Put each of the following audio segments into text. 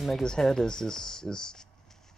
Mega's head is is is,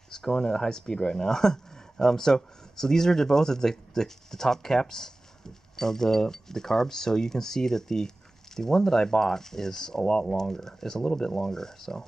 is going at high speed right now. um, so so these are the, both of the, the, the top caps of the the carbs. So you can see that the the one that I bought is a lot longer. Is a little bit longer. So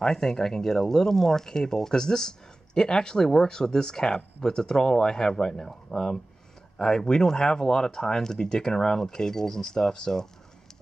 I think I can get a little more cable because this it actually works with this cap with the throttle I have right now. Um, I we don't have a lot of time to be dicking around with cables and stuff, so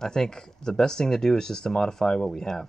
I think the best thing to do is just to modify what we have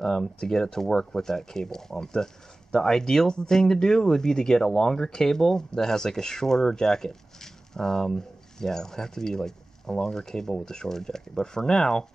um, to get it to work with that cable. Um, the the ideal thing to do would be to get a longer cable that has like a shorter jacket. Um, yeah, it would have to be like a longer cable with a shorter jacket. But for now,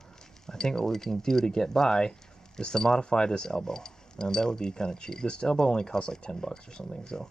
I think what we can do to get by is to modify this elbow. And that would be kind of cheap. This elbow only costs like 10 bucks or something, so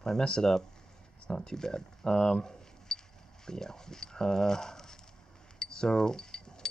if I mess it up, it's not too bad. Um, but yeah, uh, so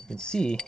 you can see,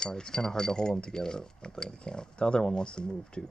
sorry, it's kind of hard to hold them together. The, the other one wants to move too.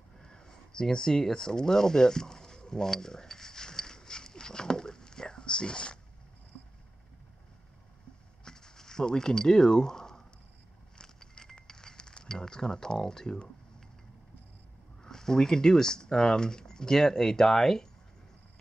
So you can see it's a little bit longer. Hold it, yeah, see. What we can do, I know it's kind of tall too. What we can do is um, get a die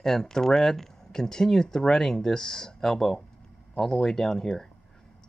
and thread, continue threading this elbow all the way down here.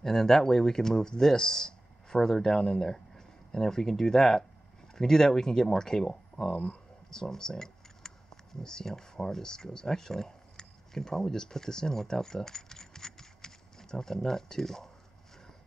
And then that way we can move this further down in there. And if we can do that, if we can do that, we can get more cable. Um, that's what I'm saying. Let me see how far this goes. Actually, I can probably just put this in without the without the nut too.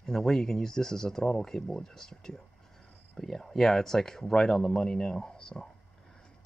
In a way, you can use this as a throttle cable adjuster too. But yeah, yeah, it's like right on the money now. So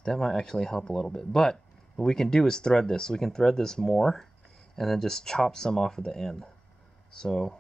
that might actually help a little bit. But what we can do is thread this. We can thread this more and then just chop some off at the end. So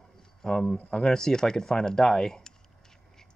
um, I'm going to see if I could find a die.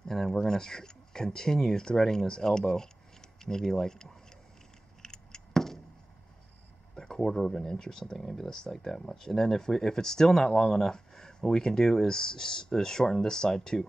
And then we're going to continue threading this elbow. Maybe like a quarter of an inch or something maybe that's like that much. And then if we if it's still not long enough what we can do is, is shorten this side too.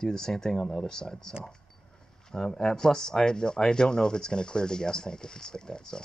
Do the same thing on the other side so. Um, and plus I, I don't know if it's going to clear the gas tank if it's like that so.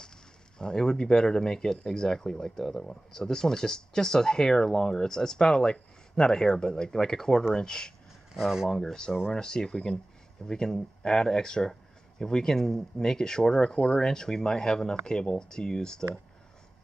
Uh, it would be better to make it exactly like the other one. So this one is just just a hair longer. It's, it's about like not a hair but like like a quarter inch uh, longer. So we're going to see if we can if we can add extra if we can make it shorter a quarter inch we might have enough cable to use the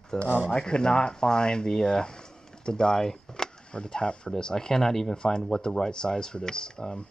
the um, I could not find the uh, the die or the tap for this. I cannot even find what the right size for this um,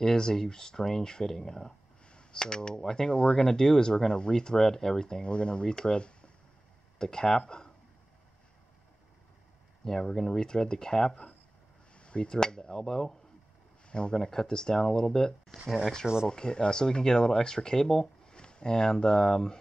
is a strange fitting uh, so I think what we're gonna do is we're gonna rethread everything. We're gonna rethread the cap. Yeah we're gonna rethread the cap rethread the elbow and we're going to cut this down a little bit. Yeah, extra little uh, so we can get a little extra cable and um,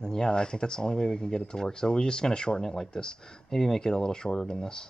and yeah I think that's the only way we can get it to work. So we're just going to shorten it like this. Maybe make it a little shorter than this.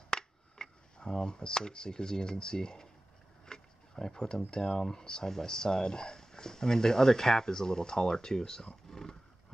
Um, let's see because you can see. If I put them down side by side. I mean the other cap is a little taller too so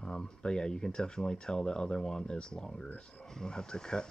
um, but yeah you can definitely tell the other one is longer. We'll have to cut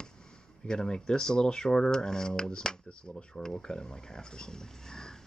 we got to make this a little shorter and then we'll just make this a little shorter we'll cut in like half or something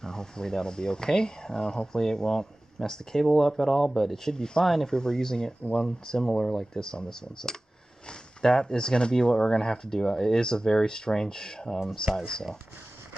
uh, hopefully that'll be okay. Uh, hopefully it won't mess the cable up at all, but it should be fine if we were using it one similar like this on this one. So that is going to be what we're going to have to do. Uh, it is a very strange um, size. So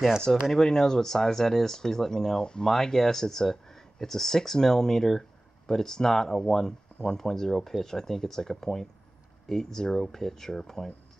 yeah, so if anybody knows what size that is, please let me know. My guess it's a it's a six millimeter, but it's not a one 1.0 pitch. I think it's like a 0.80 pitch or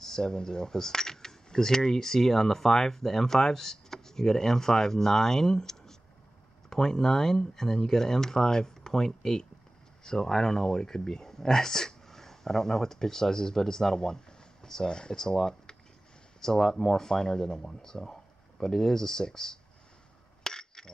0.70 because because here you see on the five the M5s you got an M5 9.9 and then you got an M5.8 so I don't know what it could be. I don't know what the pitch size is but it's not a 1 it's a, it's a lot it's a lot more finer than a 1 so. But it is a 6 so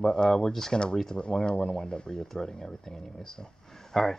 but uh, we're just gonna rethread we're gonna wind up rethreading everything anyway so. All right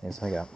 here's what I got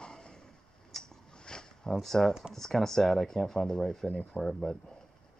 I'm sad. It's kind of sad. I can't find the right fitting for it, but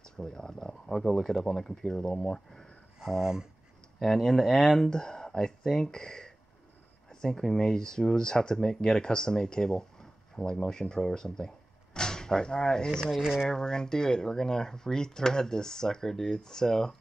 it's really odd though. I'll go look it up on the computer a little more. Um, and in the end, I think I think we may just, we will just have to make get a custom made cable from like Motion Pro or something. All right. All right, he's right here. We're gonna do it. We're gonna rethread this sucker, dude. So,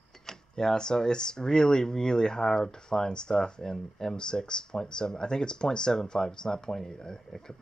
yeah. So it's really, really hard to find stuff in M6.7. I think it's 0.75. It's not 0.8. I, I could,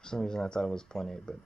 for some reason I thought it was 0.8, but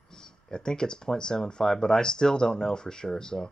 I think it's 0.75, but I still don't know for sure. So,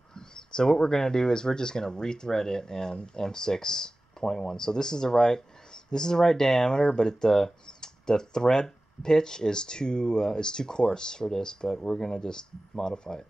so what we're going to do is we're just going to rethread it in M6.1. So this is the right this is the right diameter, but it, the the thread pitch is too uh, is too coarse for this, but we're gonna just modify it.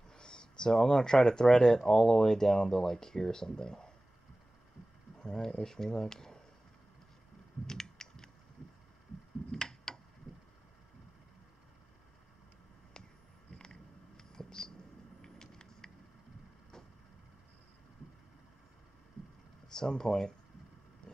So I'm gonna try to thread it all the way down to like here or something. All right, wish me luck. Oops. At some point,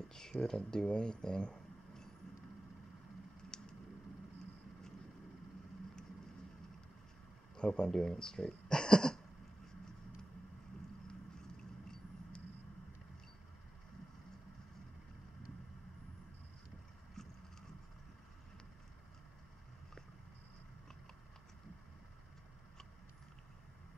it shouldn't do anything. Hope I'm doing it straight.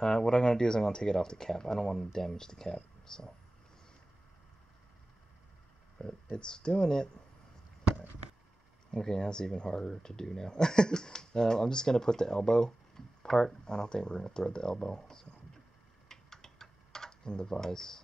Uh, what I'm going to do is I'm going to take it off the cap. I don't want to damage the cap, so. But it's doing it. Right. Okay, that's even harder to do now. uh, I'm just going to put the elbow part. I don't think we're going to thread the elbow. So. In the vise.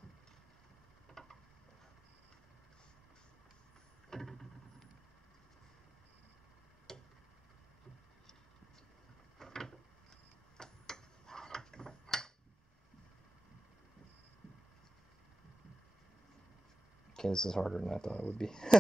Okay, this is harder than I thought it would be.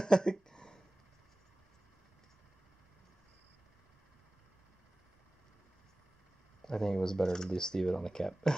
I think it was better to just leave it on the cap. so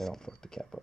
I don't fuck the cap up.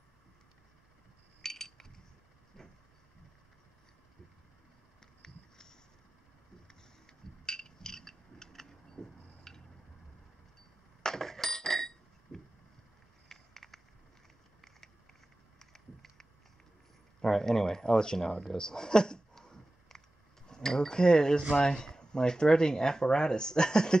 Alright, anyway, I'll let you know how it goes. okay, there's my, my threading apparatus. there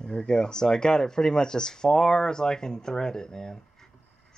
we go. So I got it pretty much as far as I can thread it, man.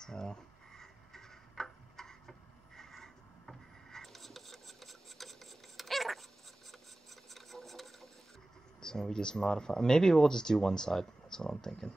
So... So we just modify. Maybe we'll just do one side. That's what I'm thinking.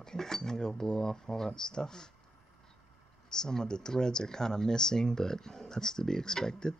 Okay, let me go blow off all that stuff. Some of the threads are kind of missing, but that's to be expected.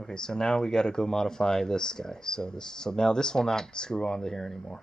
Okay, so now we got to go modify this guy. So this, so now this will not screw onto here anymore.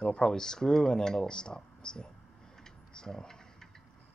It'll probably screw and then it'll stop. See, so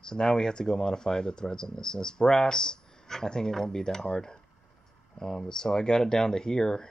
so now we have to go modify the threads on this. And it's brass. I think it won't be that hard. Um, so I got it down to here.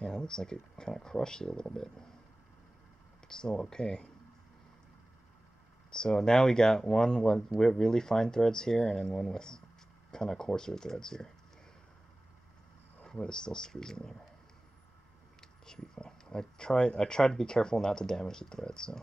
Yeah, it looks like it kind of crushed it a little bit. Still okay. So now we got one with really fine threads here and then one with kind of coarser threads here. But it still screws in here. Should be fine. I tried I tried to be careful not to damage the thread, so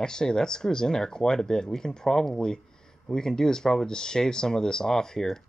Actually, that screws in there quite a bit. We can probably, what we can do is probably just shave some of this off here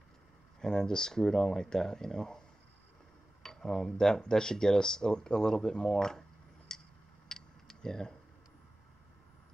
and then just screw it on like that, you know. Um, that, that should get us a, a, little bit more. Yeah.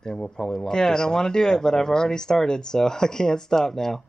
Then we'll probably lock Yeah, I don't want to do it, but I've already started, so I can't stop now.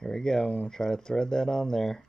Here we go. I'm going to try to thread that on there.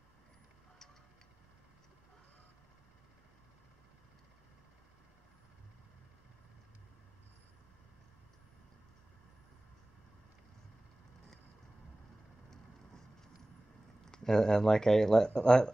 And, and like I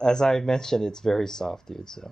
as I mentioned, it's very soft, dude. So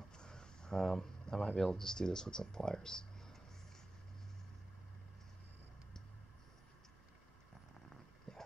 um, I might be able to just do this with some pliers. Yeah,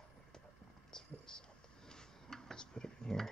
it's really soft. Just put it in here.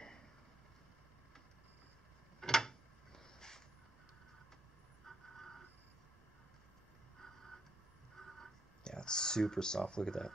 Yeah, it's super soft. Look at that.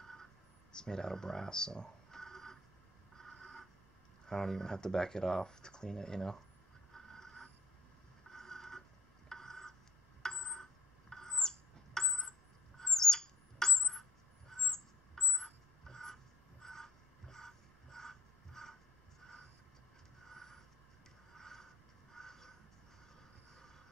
It's made out of brass, so. I don't even have to back it off to clean it, you know.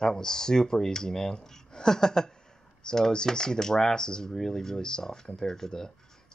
That was super easy, man. so as you can see, the brass is really, really soft compared to the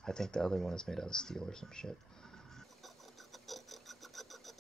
I think the other one is made out of steel or some shit.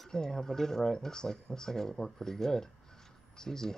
Okay, I hope I did it right. Looks like looks like it would work pretty good. It's easy.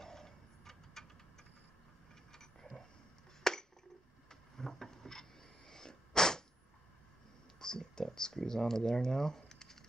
see if that screws onto there now.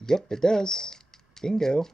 Yep, it does. Bingo.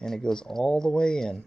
And it goes all the way in.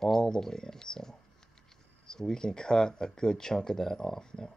All the way in. So, so we can cut a good chunk of that off now.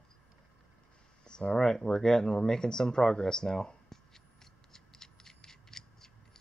All right, we're getting, we're making some progress now.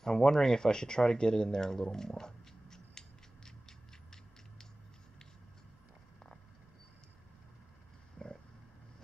I'm wondering if I should try to get it in there a little more.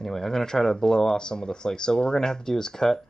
Anyway, I'm going to try to blow off some of the flakes. So what we're going to have to do is cut,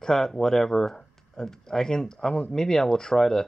cut whatever. Uh, I can, I'm, maybe I will try to,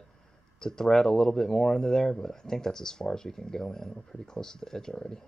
to thread a little bit more under there, but I think that's as far as we can go in. We're pretty close to the edge already.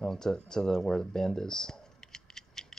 Um, to, to the where the bend is.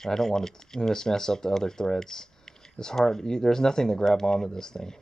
I don't want to mess up the other threads. It's hard. You, there's nothing to grab onto this thing.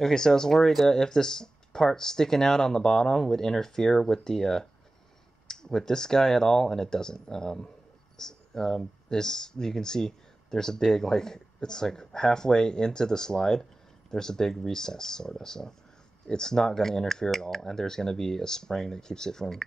Okay, so I was worried uh, if this part sticking out on the bottom would interfere with the uh, with this guy at all, and it doesn't. Um, um, this you can see there's a big like it's like halfway into the slide. There's a big recess sort of, so it's not going to interfere at all, and there's going to be a spring that keeps it from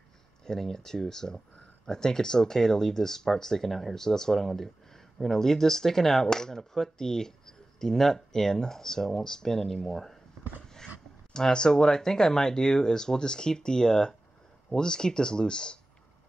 hitting it too. So I think it's okay to leave this part sticking out here. So that's what I'm going to do. We're going to leave this sticking out, but we're going to put the the nut in so it won't spin anymore. Uh, so what I think I might do is we'll just keep the uh, we'll just keep this loose.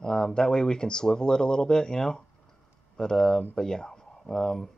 Um, that way we can swivel it a little bit, you know. But uh, but yeah, um,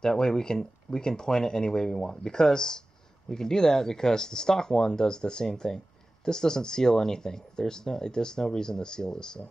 that way we can we can point it any way we want because we can do that because the stock one does the same thing. This doesn't seal anything. There's no there's no reason to seal this though.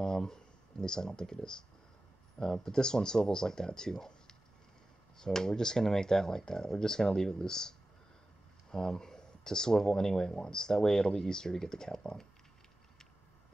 Um, at least I don't think it is. Uh, but this one swivels like that too. So we're just going to make that like that. We're just going to leave it loose um, to swivel any way it wants. That way it'll be easier to get the cap on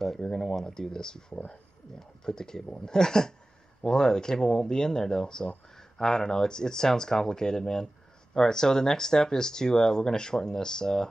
but you're going to want to do this before you know, put the cable in. well, the cable won't be in there though, so I don't know. It's it sounds complicated, man. All right, so the next step is to uh, we're going to shorten this. Uh,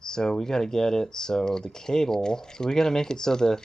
so we got to get it so the cable. So we got to make it so the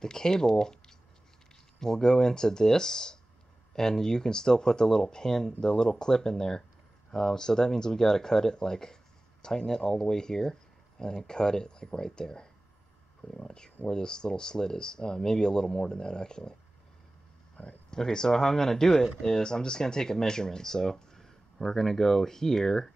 the cable will go into this, and you can still put the little pin, the little clip in there. Uh, so that means we got to cut it like tighten it all the way here, and then cut it like right there pretty much where this little slit is. Uh, maybe a little more than that actually. Alright. Okay, so how I'm going to do it is I'm just going to take a measurement. So we're going to go here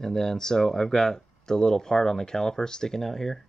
and then so I've got the little part on the caliper sticking out here.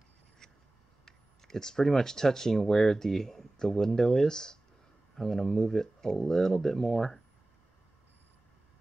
It's pretty much touching where the, the window is. I'm going to move it a little bit more.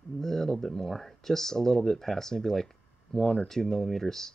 A little bit more. Just a little bit past, maybe like one or two millimeters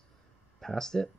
past it.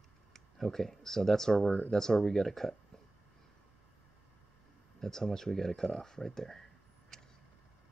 Okay, so that's where we're that's where we got to cut. That's how much we got to cut off right there.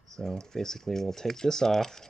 So basically we'll take this off.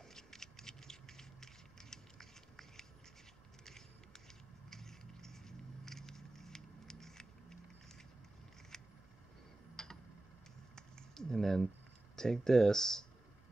And then take this,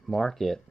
mark it,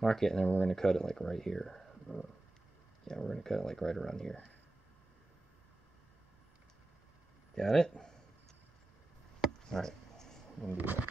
mark it, and then we're going to cut it like right here. Uh, yeah, we're going to cut it like right around here. Got it? All right.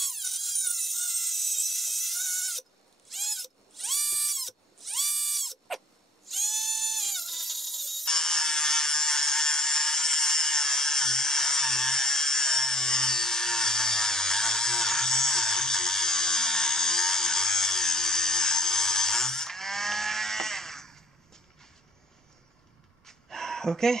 Okay,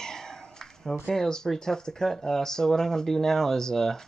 Okay, it was pretty tough to cut. Uh, so what I'm gonna do now is uh,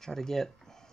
try to get,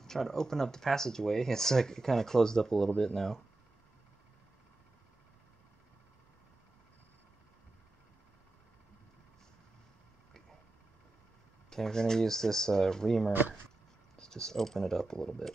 try to open up the passageway. It's like it kind of closed up a little bit now. Okay, we're gonna use this uh, reamer to just open it up a little bit.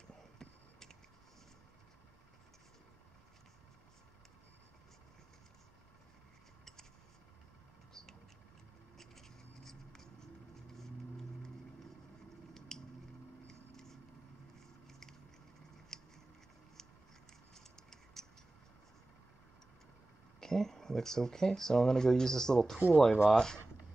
Okay, okay. So I'm gonna go use this little tool I bought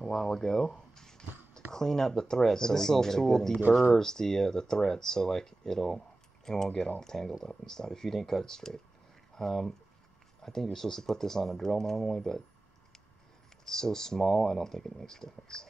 a while ago to clean up the thread. So, So this little tool engagement. deburrs the uh, the thread, so like it'll it won't get all tangled up and stuff if you didn't cut it straight. Um, I think you're supposed to put this on a drill normally, but it's so small, I don't think it makes a difference.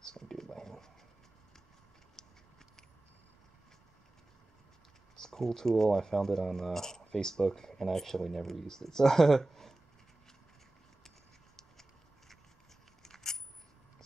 Just gonna do it by hand. It's a cool tool. I found it on uh, Facebook, and I actually never used it. So,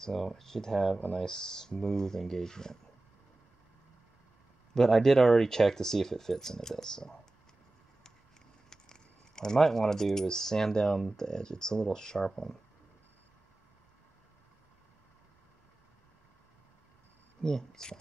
so it should have a nice smooth engagement. But I did already check to see if it fits, it does. So, what I might want to do is sand down the edge. It's a little sharp one. Yeah, it's fine.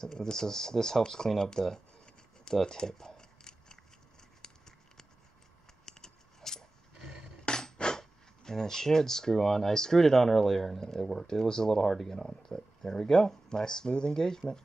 So this is this helps clean up the the tip. And it should screw on. I screwed it on earlier and it worked. It was a little hard to get on, but there we go. Nice smooth engagement.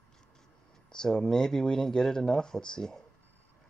So maybe we didn't get it enough. Let's see.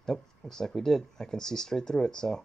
Nope, looks like we did. I can see straight through it. So,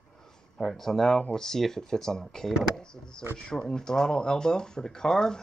all right. So now let's see if it fits on our cable. So this is our shortened throttle elbow for the carb.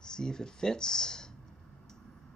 See if it fits.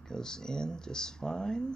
Goes in just fine.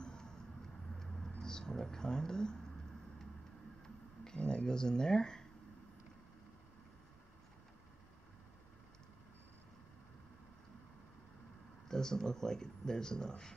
Sort of, kinda. Okay, that goes in there. Doesn't look like it, there's enough.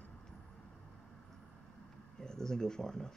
Yeah, it doesn't go far enough.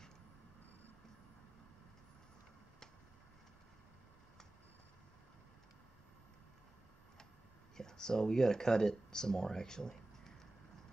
Yeah, so we gotta cut it some more actually.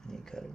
I didn't cut it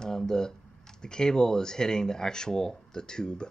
enough. Um, the the cable is hitting the actual the tube,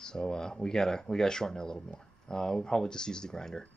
so uh, we gotta we gotta shorten it a little more. Uh, we'll probably just use the grinder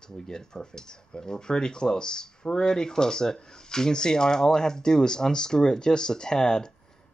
until we get it perfect. But we're pretty close, pretty close. Uh, you can see I, all I have to do is unscrew it just a tad,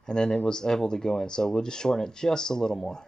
and then it was able to go in. So we'll just shorten it just a little more.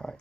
All right.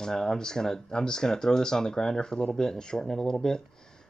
And uh, I'm just gonna I'm just gonna throw this on the grinder for a little bit and shorten it a little bit,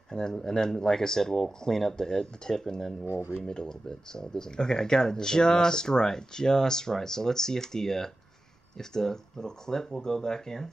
and then and then like I said we'll clean up the ed- the tip and then we'll ream it a little bit so it doesn't. Okay, I got it just it. right. Just right. So let's see if the uh, if the little clip will go back in.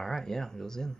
All right, yeah, it goes in.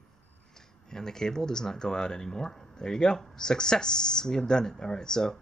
And the cable does not go out anymore. There you go. Success. We have done it. All right, so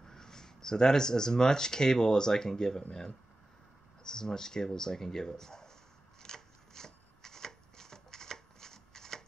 so that is as much cable as I can give it, man. That's as much cable as I can give it.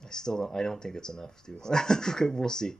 I still don't. I don't think it's enough to. we'll see.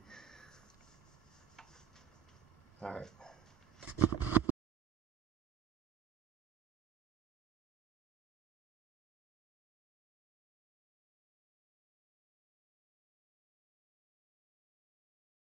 All right.